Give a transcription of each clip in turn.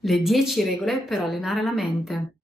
Le 10 regole per allenare la mente.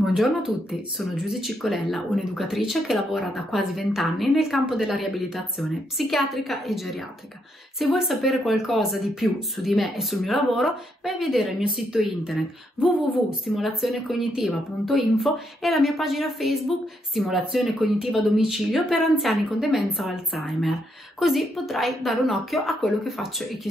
Buongiorno a tutti, sono Giusy Ciccolella, un'educatrice che lavora da quasi 20 anni nel campo della riabilitazione psichiatrica e geriatrica. Se vuoi sapere qualcosa di più su di me e sul mio lavoro, vai a vedere il mio sito internet www.stimolazionecognitiva.info e la mia pagina Facebook Stimolazione Cognitiva Domicilio per anziani con demenza o Alzheimer. Così potrai dare un occhio a quello che faccio e chi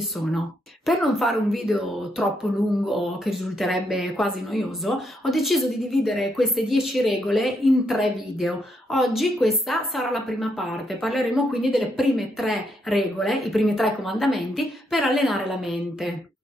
sono. Per non fare un video troppo lungo che risulterebbe quasi noioso, ho deciso di dividere dividere queste 10 regole in tre video. Oggi questa sarà la prima parte, parleremo quindi delle prime tre regole, i primi tre comandamenti per allenare la mente.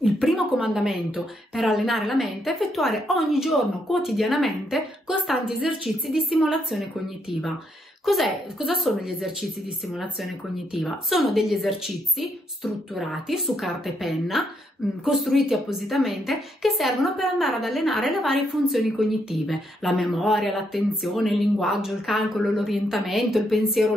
Il primo comandamento per allenare la mente è effettuare ogni giorno quotidianamente costanti esercizi di stimolazione cognitiva. Cos'è, cosa sono gli esercizi di stimolazione cognitiva? Sono degli esercizi strutturati su carta e penna, mh, costruiti appositamente, che servono per andare ad allenare le varie funzioni cognitive, la memoria, l'attenzione, il linguaggio, il calcolo, l'orientamento, il pensiero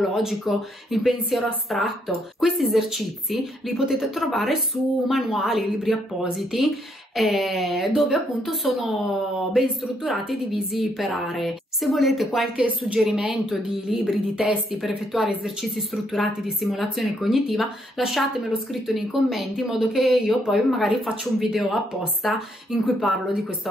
logico, il pensiero astratto. Questi esercizi li potete trovare su manuali, libri appositi eh, dove appunto sono ben strutturati e divisi per aree. Se volete qualche suggerimento di libri, di testi per effettuare esercizi strutturati di stimolazione cognitiva, lasciatemelo scritto nei commenti in modo che io poi magari faccio un video apposta in cui parlo di questo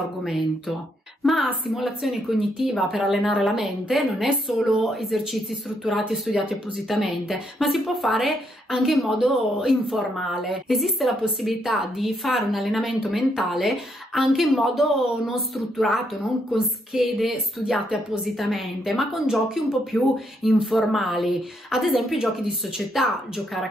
argomento. Ma stimolazione cognitiva per allenare la mente non è solo esercizi strutturati e studiati appositamente, ma si può fare anche in modo informale. Esiste la possibilità di fare un allenamento mentale anche in modo non strutturato, non con schede studiate appositamente, ma con giochi un po' più informali. Ad esempio i giochi di società, giocare a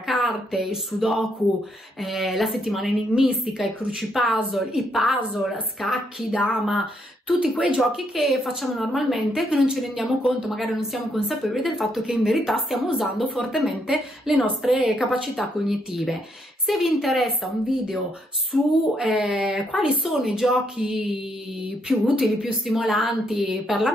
carte, il sudoku, eh, la settimana enigmistica, i crucipuzzle, i puzzle, scacchi, dama, tutti quei giochi che facciamo normalmente che non ci rendiamo conto, magari non siamo consapevoli del fatto che in verità stiamo usando fortemente le nostre capacità cognitive. Se vi interessa un video su eh, quali sono i giochi più utili, più stimolanti per la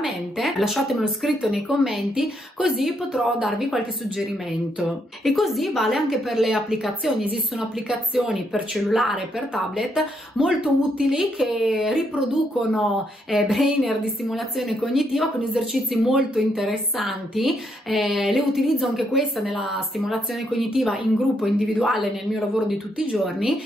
mente, lasciatemelo scritto nei commenti così potrò darvi qualche suggerimento. E così vale anche per le applicazioni, esistono applicazioni per cellulare e per tablet molto utili che riproducono eh, brainer di stimolazione cognitiva con esercizi molto interessanti. Eh, le utilizzo anche questa nella stimolazione cognitiva in gruppo individuale nel mio lavoro lavoro di tutti i giorni,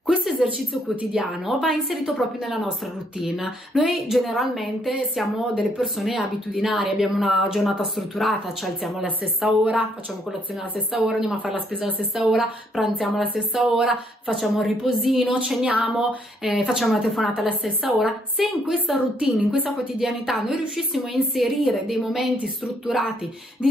questo esercizio quotidiano va inserito proprio nella nostra routine. Noi generalmente siamo delle persone abitudinarie, abbiamo una giornata strutturata, ci alziamo alla stessa ora, facciamo colazione alla stessa ora, andiamo a fare la spesa alla stessa ora, pranziamo alla stessa ora, facciamo il riposino, ceniamo, eh, facciamo la telefonata alla stessa ora. Se in questa routine, in questa quotidianità noi riuscissimo a inserire dei momenti strutturati di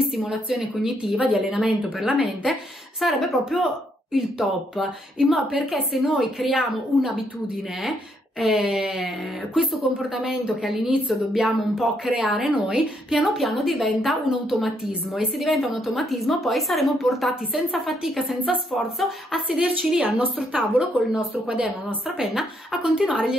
stimolazione cognitiva, di allenamento per la mente, sarebbe proprio il top, ma perché se noi creiamo un'abitudine, eh, questo comportamento che all'inizio dobbiamo un po' creare noi, piano piano diventa un automatismo e se diventa un automatismo poi saremo portati senza fatica, senza sforzo a sederci lì al nostro tavolo con il nostro quaderno, la nostra penna a continuare gli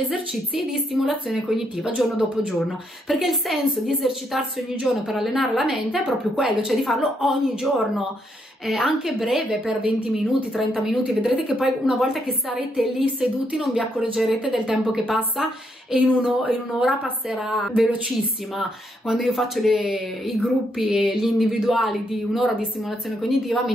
esercizi di stimolazione cognitiva giorno dopo giorno, perché il senso di esercitarsi ogni giorno per allenare la mente è proprio quello, cioè di farlo ogni giorno eh, anche breve per 20 minuti, 30 minuti, vedrete che poi una volta che sarete lì seduti non vi accorgerete del tempo che passa e in, uno, in un'ora passerà velocissima. Quando io faccio le, i gruppi e gli individuali di un'ora di stimolazione cognitiva mi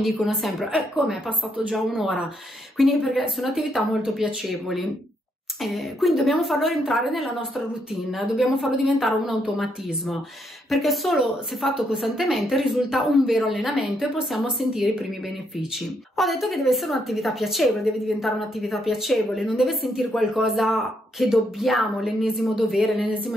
dicono sempre eh, come è passato già un'ora, quindi perché sono attività molto piacevoli. Eh, quindi dobbiamo farlo entrare nella nostra routine, dobbiamo farlo diventare un automatismo, perché solo se fatto costantemente risulta un vero allenamento e possiamo sentire i primi benefici. Ho detto che deve essere un'attività piacevole, deve diventare un'attività piacevole, non deve sentire qualcosa che dobbiamo, l'ennesimo dovere, l'ennesima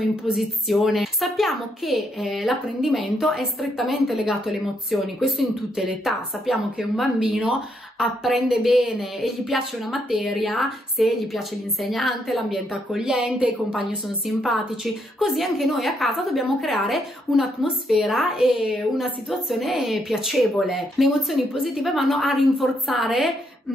imposizione. Sappiamo che eh, l'apprendimento è strettamente legato alle emozioni, questo in tutte le età. Sappiamo che un bambino apprende bene e gli piace una materia se gli piace l'insegnante, l'ambiente accogliente, i compagni sono simpatici. Così anche noi a casa dobbiamo creare un'atmosfera e una situazione piacevole. Le emozioni positive vanno a rinforzare mh,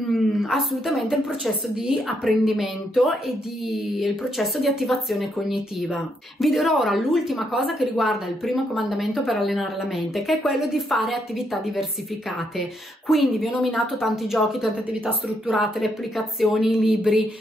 mm, assolutamente il processo di apprendimento e di, il processo di attivazione cognitiva. Vi dirò ora l'ultima cosa che riguarda il primo comandamento per allenare la mente, che è quello di fare attività diversificate. Quindi vi ho nominato tanti giochi, tante attività strutturate, le applicazioni, i libri.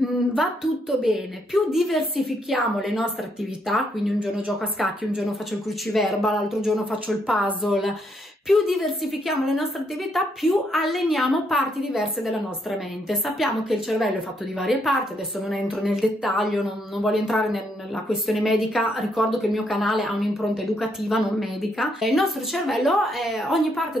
mm, va tutto bene, più diversifichiamo le nostre attività, quindi un giorno gioco a scacchi, un giorno faccio il cruciverba, l'altro giorno faccio il puzzle, più diversifichiamo le nostre attività, più alleniamo parti diverse della nostra mente. Sappiamo che il cervello è fatto di varie parti, adesso non entro nel dettaglio, non, non voglio entrare nella questione medica, ricordo che il mio canale ha un'impronta educativa, non medica. Il nostro cervello, eh, ogni parte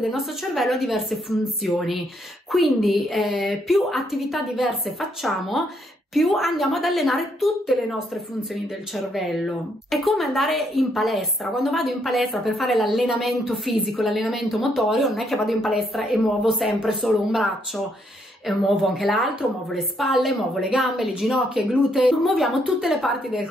del nostro cervello ha diverse funzioni, quindi eh, più attività diverse facciamo, più andiamo ad allenare tutte le nostre funzioni del cervello. È come andare in palestra. Quando vado in palestra per fare l'allenamento fisico, l'allenamento motorio, non è che vado in palestra e muovo sempre solo un braccio. E muovo anche l'altro, muovo le spalle, muovo le gambe, le ginocchia, i glutei, muoviamo tutte le parti del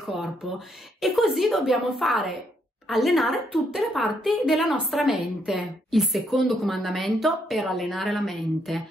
corpo. E così dobbiamo fare allenare tutte le parti della nostra mente. Il secondo comandamento per allenare la mente.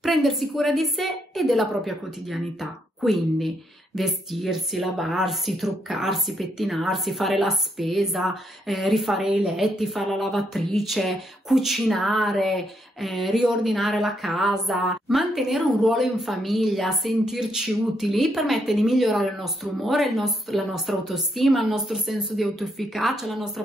Prendersi cura di sé e della propria quotidianità. Quindi vestirsi, lavarsi, truccarsi, pettinarsi, fare la spesa, eh, rifare i letti, fare la lavatrice, cucinare, eh, riordinare la casa, mantenere un ruolo in famiglia, sentirci utili, permette di migliorare il nostro umore, il nostro, la nostra autostima, il nostro senso di autoefficacia, la nostra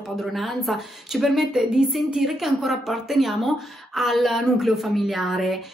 padronanza, ci permette di sentire che ancora apparteniamo al nucleo familiare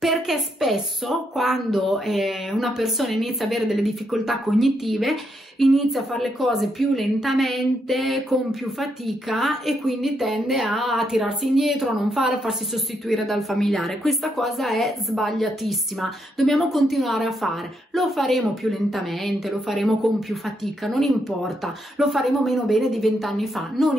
perché spesso quando eh, una persona inizia ad avere delle difficoltà cognitive inizia a fare le cose più lentamente, con più fatica e quindi tende a tirarsi indietro, a non fare, a farsi sostituire dal familiare. Questa cosa è sbagliatissima, dobbiamo continuare a fare. Lo faremo più lentamente, lo faremo con più fatica, non importa, lo faremo meno bene di vent'anni fa, non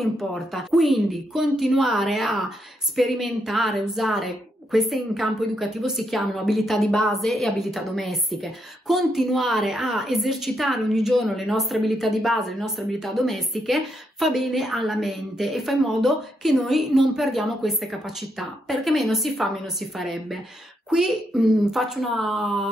importa. Quindi continuare a sperimentare, usare queste in campo educativo si chiamano abilità di base e abilità domestiche. Continuare a esercitare ogni giorno le nostre abilità di base, le nostre abilità domestiche, fa bene alla mente e fa in modo che noi non perdiamo queste capacità, perché meno si fa, meno si farebbe. Qui mh, mm, faccio un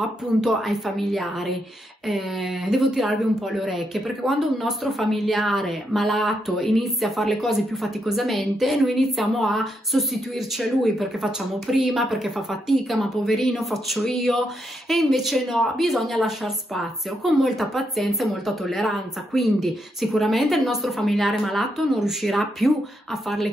appunto ai familiari, eh, devo tirarvi un po' le orecchie perché quando un nostro familiare malato inizia a fare le cose più faticosamente, noi iniziamo a sostituirci a lui perché facciamo prima, perché fa fatica, ma poverino faccio io. E invece no, bisogna lasciare spazio con molta pazienza e molta tolleranza. Quindi sicuramente il nostro familiare malato non riuscirà più a fare le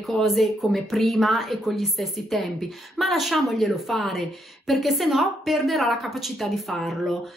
cose come prima e con gli stessi tempi, ma lasciamoglielo fare perché se no perderà la capacità di farlo.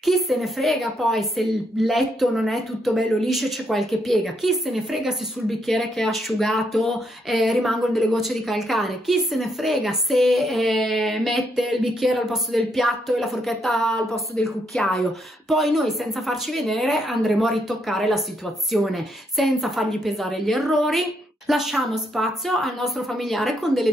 Chi se ne frega poi se il letto non è tutto bello liscio e c'è qualche piega? Chi se ne frega se sul bicchiere che è asciugato eh, rimangono delle gocce di calcare? Chi se ne frega se eh, mette il bicchiere al posto del piatto e la forchetta al posto del cucchiaio? Poi noi senza farci vedere andremo a ritoccare la situazione, senza fargli pesare gli errori, lasciamo spazio al nostro familiare con delle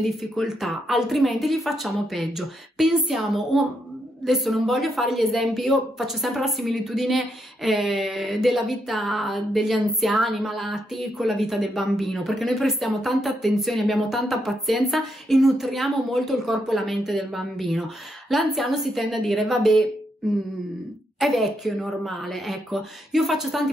difficoltà, altrimenti gli facciamo peggio. Pensiamo, oh, adesso non voglio fare gli esempi, io faccio sempre la similitudine eh, della vita degli anziani malati con la vita del bambino, perché noi prestiamo tanta attenzione, abbiamo tanta pazienza e nutriamo molto il corpo e la mente del bambino. L'anziano si tende a dire, vabbè, mh, mm, è vecchio, è normale, ecco. Io faccio tanti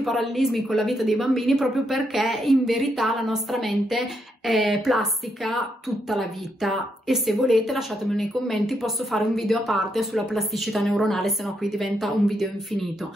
parallelismi con la vita dei bambini proprio perché in verità la nostra mente è plastica tutta la vita e se volete lasciatemi nei commenti, posso fare un video a parte sulla plasticità neuronale, se no qui diventa un video infinito.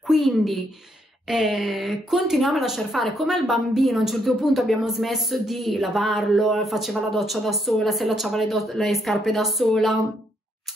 Quindi eh, continuiamo a lasciare fare come al bambino a un certo punto abbiamo smesso di lavarlo faceva la doccia da sola si allacciava le, le scarpe da sola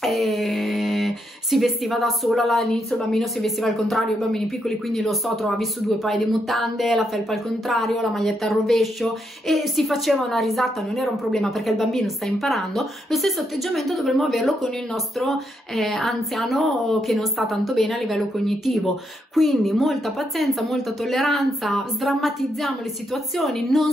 e si vestiva da sola all'inizio il bambino si vestiva al contrario i bambini piccoli quindi lo so trovavi su due paia di mutande la felpa al contrario la maglietta al rovescio e si faceva una risata non era un problema perché il bambino sta imparando. Lo stesso atteggiamento dovremmo averlo con il nostro eh, anziano che non sta tanto bene a livello cognitivo. Quindi molta pazienza molta tolleranza sdrammatizziamo le situazioni non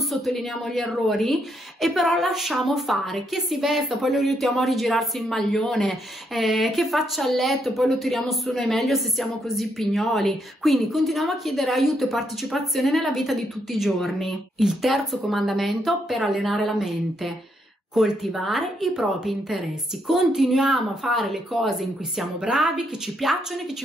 sottolineiamo gli errori e però lasciamo fare. Che si vesta poi lo aiutiamo a rigirarsi in maglione eh, che faccia il letto, poi lo tiriamo su noi meglio se siamo così pignoli. Quindi continuiamo a chiedere aiuto e partecipazione nella vita di tutti i giorni. Il terzo comandamento per allenare la mente. Coltivare i propri interessi. Continuiamo a fare le cose in cui siamo bravi, che ci piacciono e che ci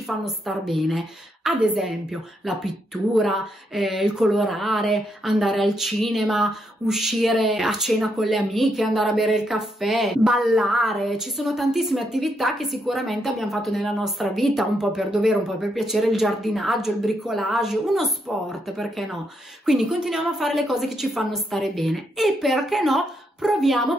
fanno star bene. Ad esempio la pittura, eh, il colorare, andare al cinema, uscire a cena con le amiche, andare a bere il caffè, ballare. Ci sono tantissime attività che sicuramente abbiamo fatto nella nostra vita, un po' per dovere, un po' per piacere, il giardinaggio, il bricolage, uno sport, perché no? Quindi continuiamo a fare le cose che ci fanno stare bene e perché no? Proviamo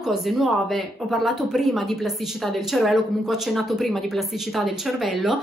cose nuove. Ho parlato prima di plasticità del cervello, comunque ho accennato prima di plasticità del cervello.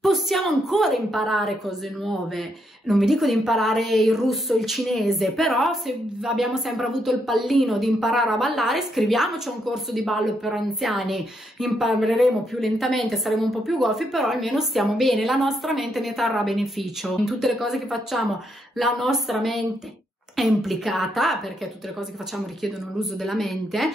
Possiamo ancora imparare cose nuove. Non vi dico di imparare il russo, il cinese, però se abbiamo sempre avuto il pallino di imparare a ballare, scriviamoci un corso di ballo per anziani. Impareremo più lentamente, saremo un po' più goffi, però almeno stiamo bene, la nostra mente ne trarrà beneficio. In tutte le cose che facciamo, la nostra mente è implicata perché tutte le cose che facciamo richiedono l'uso della mente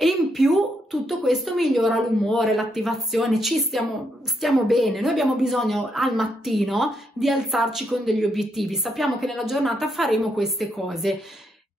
e in più tutto questo migliora l'umore, l'attivazione, ci stiamo, stiamo bene. Noi abbiamo bisogno al mattino di alzarci con degli obiettivi. Sappiamo che nella giornata faremo queste cose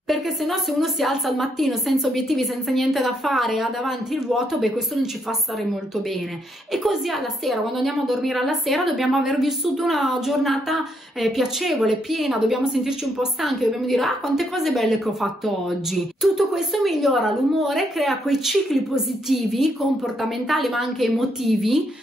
perché se no se uno si alza al mattino senza obiettivi, senza niente da fare, ha davanti il vuoto, beh questo non ci fa stare molto bene. E così alla sera, quando andiamo a dormire alla sera, dobbiamo aver vissuto una giornata eh, piacevole, piena, dobbiamo sentirci un po' stanchi, dobbiamo dire ah quante cose belle che ho fatto oggi. Tutto questo migliora l'umore, crea quei cicli positivi, comportamentali ma anche emotivi,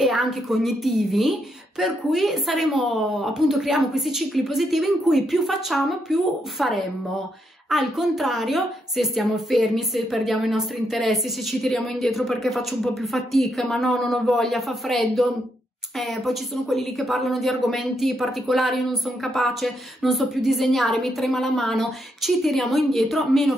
e anche cognitivi, per cui saremo appunto creiamo questi cicli positivi in cui più facciamo più faremmo. Al contrario, se stiamo fermi, se perdiamo i nostri interessi, se ci tiriamo indietro perché faccio un po' più fatica, ma no, non ho voglia, fa freddo, eh, poi ci sono quelli lì che parlano di argomenti particolari, io non sono capace, non so più disegnare, mi trema la mano, ci tiriamo indietro, meno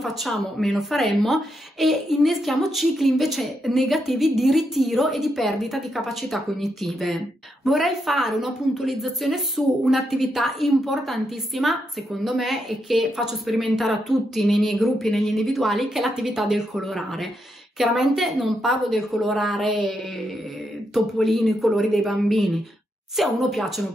facciamo, meno faremmo e inneschiamo cicli invece negativi di ritiro e di perdita di capacità cognitive. Vorrei fare una puntualizzazione su un'attività importantissima, secondo me, e che faccio sperimentare a tutti nei miei gruppi, negli individuali, che è l'attività del colorare. Chiaramente non parlo del colorare topolino, i colori dei bambini. Se a uno piacciono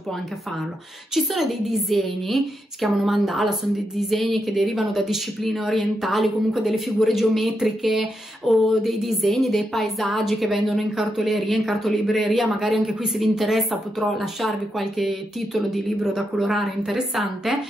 può anche farlo. Ci sono dei disegni, si chiamano mandala, sono dei disegni che derivano da discipline orientali, comunque delle figure geometriche o dei disegni, dei paesaggi che vendono in cartoleria, in cartolibreria. Magari anche qui se vi interessa potrò lasciarvi qualche titolo di libro da colorare interessante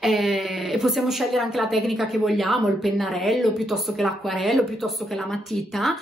eh, e possiamo scegliere anche la tecnica che vogliamo, il pennarello piuttosto che l'acquarello, piuttosto che la matita.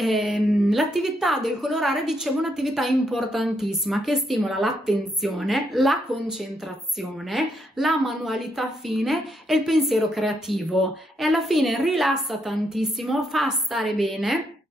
Eh, l'attività del colorare, dicevo, è un'attività importantissima che stimola l'attenzione, la concentrazione, la manualità fine e il pensiero creativo e alla fine rilassa tantissimo, fa stare bene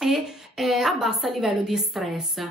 e eh, abbassa il livello di stress.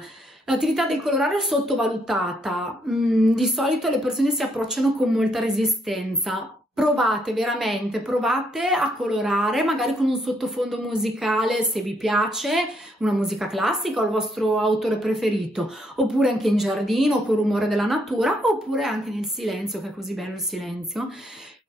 L'attività del colorare è sottovalutata, mm, di solito le persone si approcciano con molta resistenza. Provate veramente, provate a colorare magari con un sottofondo musicale se vi piace, una musica classica o il vostro autore preferito, oppure anche in giardino col rumore della natura, oppure anche nel silenzio, che è così bello il silenzio.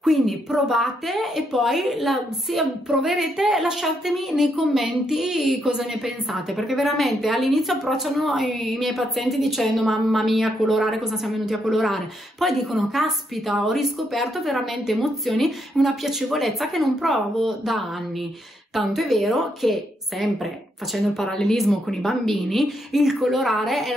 Quindi provate e poi la, se proverete lasciatemi nei commenti cosa ne pensate perché veramente all'inizio approcciano i, miei pazienti dicendo mamma mia colorare cosa siamo venuti a colorare? Poi dicono caspita ho riscoperto veramente emozioni una piacevolezza che non provo da anni. Tanto è vero che sempre facendo il parallelismo con i bambini, il colorare è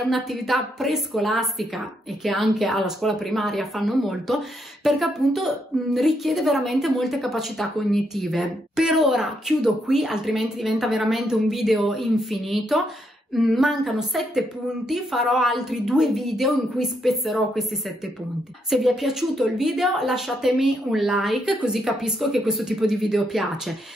un'attività prescolastica e che anche alla scuola primaria fanno molto perché appunto richiede veramente molte capacità cognitive. Per ora chiudo qui, altrimenti diventa veramente un video infinito. Mancano sette punti, farò altri due video in cui spezzerò questi sette punti. Se vi è piaciuto il video lasciatemi un like così capisco che questo tipo di video piace.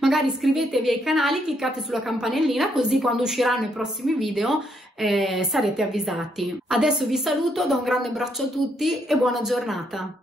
Magari iscrivetevi ai canali, cliccate sulla campanellina così quando usciranno i prossimi video eh, sarete avvisati. Adesso vi saluto, do un grande abbraccio a tutti e buona giornata.